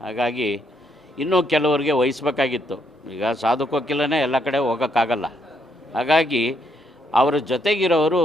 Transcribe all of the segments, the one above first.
ಹಾಗಾಗಿ ಇನ್ನೂ ಕೆಲವರಿಗೆ ವಹಿಸ್ಬೇಕಾಗಿತ್ತು. ಈಗ ಸಾಧುಕೋಕಿಲ್ಲನೇ ಎಲ್ಲ ಕಡೆ ಹೋಗೋಕ್ಕಾಗಲ್ಲ. ಹಾಗಾಗಿ ಅವರ ಜೊತೆಗಿರೋರು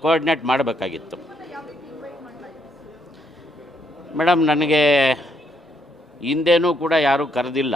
ಕೋಆರ್ಡಿನೇಟ್ ಮಾಡಬೇಕಾಗಿತ್ತು. ಮೇಡಮ್, ನನಗೆ ಹಿಂದೇನೂ ಕೂಡ ಯಾರೂ ಕರೆದಿಲ್ಲ.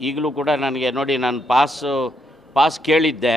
ಈಗಲೂ ಕೂಡ ನನಗೆ ನೋಡಿ ನಾನು ಪಾಸು, ಪಾಸ್ ಕೇಳಿದ್ದೆ.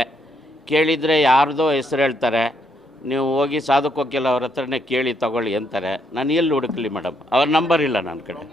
ಕೇಳಿದರೆ ಯಾರ್ದೋ ಹೆಸರು ಹೇಳ್ತಾರೆ. ನೀವು ಹೋಗಿ ಸಾಧುಕೋಕಿಲ್ಲ ಅವ್ರ ಹತ್ರನೇ ಕೇಳಿ ತಗೊಳ್ಳಿ ಅಂತಾರೆ. ನಾನು ಎಲ್ಲಿ ಹುಡುಕಲಿ ಮೇಡಮ್? ಅವ್ರ ನಂಬರ್ ಇಲ್ಲ ನನ್ನ ಕಡೆ.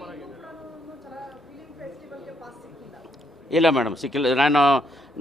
ಇಲ್ಲ ಮೇಡಮ್, ಸಿಕ್ಕಿಲ್ಲ. ನಾನು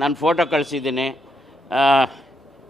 ನಾನು ಫೋಟೋ ಕಳಿಸಿದ್ದೀನಿ.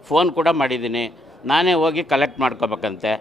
ಫೋನ್ ಕೂಡ ಮಾಡಿದ್ದೀನಿ. ನಾನೇ ಹೋಗಿ ಕಲೆಕ್ಟ್ ಮಾಡ್ಕೋಬೇಕಂತೆ.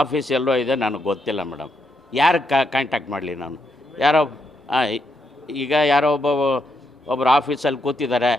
ಆಫೀಸ್ ಎಲ್ಲೋ ಇದೆ ನನಗೆ ಗೊತ್ತಿಲ್ಲ ಮೇಡಮ್. ಯಾರು ಕಾಂಟ್ಯಾಕ್ಟ್ ಮಾಡಲಿ ನಾನು? ಯಾರೋ ಈಗ ಯಾರೋ ಒಬ್ಬ, ಒಬ್ಬರು ಆಫೀಸಲ್ಲಿ ಕೂತಿದ್ದಾರೆ.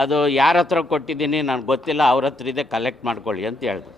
ಅದು ಯಾರ ಹತ್ರ ಕೊಟ್ಟಿದ್ದೀನಿ ನನಗೆ ಗೊತ್ತಿಲ್ಲ, ಅವ್ರ ಹತ್ರ ಇದೆ ಕಲೆಕ್ಟ್ ಮಾಡ್ಕೊಳ್ಳಿ ಅಂತ ಹೇಳಿದ್ರು.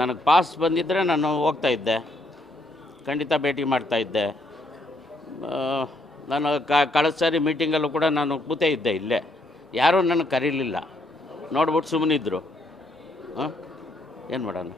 ನನಗೆ ಪಾಸ್ ಬಂದಿದ್ದರೆ ನಾನು ಹೋಗ್ತಾ ಇದ್ದೆ. ಖಂಡಿತ ಭೇಟಿ ಮಾಡ್ತಾ ಇದ್ದೆ. ನಾನು ಕ, ಕಳೆದ ಸಾರಿ ಮೀಟಿಂಗಲ್ಲೂ ಕೂಡ ನಾನು ಕೂತೇ ಇದ್ದೆ ಇಲ್ಲೇ. ಯಾರೂ ನನಗೆ ಕರೀಲಿಲ್ಲ. ನೋಡ್ಬಿಟ್ಟು ಸುಮ್ಮನಿದ್ರು ಹಾಂ ಏನು ಮಾಡೋಣ?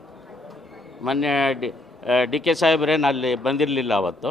ಮೊನ್ನೆ ಡಿ ಡಿ ಕೆ ಸಾಹೇಬ್ರೇನು ಅಲ್ಲಿ ಬಂದಿರಲಿಲ್ಲ ಅವತ್ತು.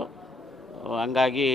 ಹಂಗಾಗಿ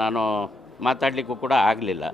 ನಾನು ಮಾತಾಡಲಿಕ್ಕೂ ಕೂಡ ಆಗಲಿಲ್ಲ.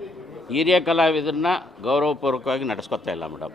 ಹಿರಿಯ ಕಲಾವಿದರನ್ನ ಗೌರವಪೂರ್ವಕವಾಗಿ ನಡೆಸ್ಕೊತಾ ಇಲ್ಲ ಮೇಡಮ್.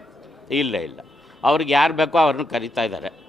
ಇಲ್ಲ ಇಲ್ಲ. ಅವ್ರಿಗೆ ಯಾರು ಬೇಕೋ ಅವ್ರನ್ನ ಕರಿತಾ ಇದ್ದಾರೆ.